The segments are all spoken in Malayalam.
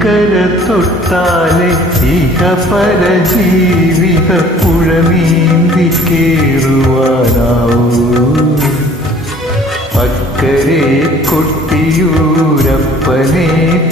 ഇരുകര തൊട്ടാലെ ഇഹപര ജീവിത പുഴ നീന്തി കേറുവാനാവൂ. അക്കരെ കൊട്ടിയൂരപ്പനെ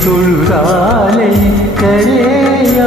തൊഴുതാലെ ഇക്കരെ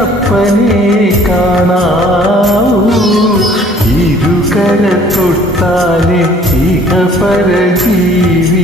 അപ്പനെ കാണാവൂ. ഇരുകര തൊട്ടാലെ ഇഹപര ജീവിത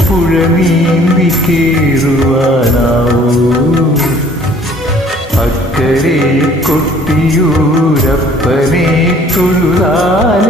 പുഴ നീന്തി കീറുവാനാവൂ അക്കരെ കൊട്ടിയൂരപ്പനെ തൊഴുതാലെ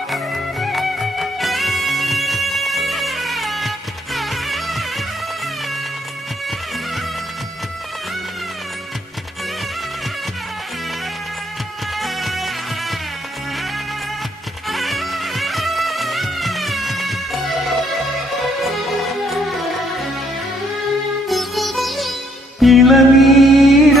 ഇളനീരഭിഷേകം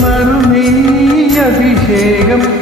മറുനെയ്യഭിഷേകം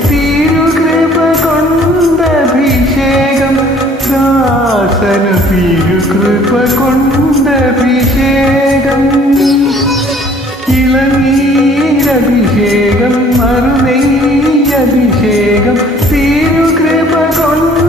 തിരുകൃപ കൊണ്ടഭിഷേകം ദാസന തിരുകൃപ കൊണ്ടഭിഷേകം ഇളനീരഭിഷേകം മറുനെയ്യഭിഷേകം തിരുകൃപ കൊണ്ടഭിഷേകം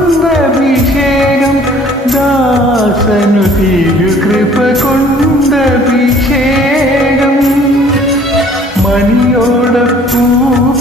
ദാസനു തിരുകൃപ കൊണ്ടഭിഷേകം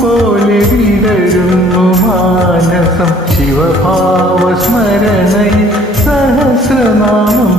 പോലെ വിടരുന്നു മാനസം. ശിവഭാവ സ്മരണയിൽ സഹസ്രനാമം.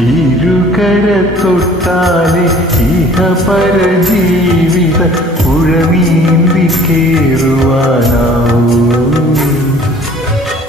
ഇരുകരത്തൊട്ടാലെ ഇഹ പരജീവിത ജീവിത പുഴമീന്തി കേറുവാനാവൂ.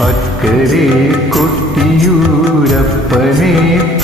അക്കരെ കൊട്ടിയൂരപ്പനെ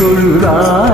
തൊഴുതാലെ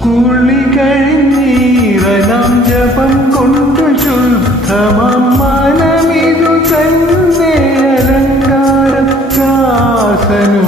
കുളി കഴിഞ്ഞീറനാം ജപം കൊണ്ടു ശുദ്ധമാം മനമിതു തന്നെ അലങ്കാരം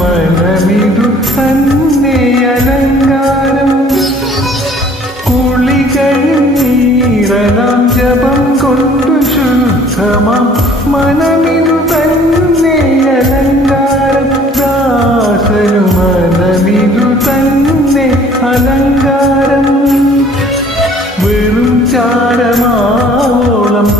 മനമിതു തന്നെ അലങ്കാരം. കുളി കഴിഞ്ഞീറനാം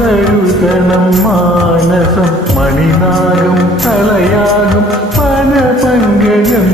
കരുതണം മാനസം മണിനാകും തലയാകും പല പങ്കജം.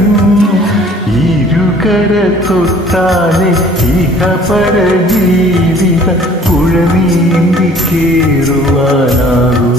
ഇരുകര തൊട്ടാലെ ഇഹപര ജീവിത കുഴനീന്തി കേറുവാനാകൂ.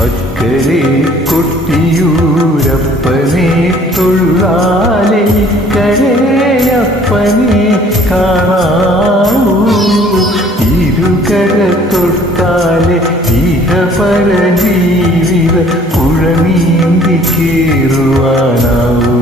അക്കരെ അപ്പനെ തൊട്ടാലേ ഇഹ പല ജീവിത കുഴമീന്തി കീറുവാനാവൂ.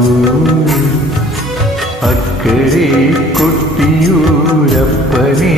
അക്കരെ കൊട്ടിയൂരപ്പനെ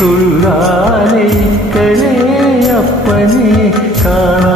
തൊള്ളാലേ ഇക്കരെ അപ്പനെ കാണാൻ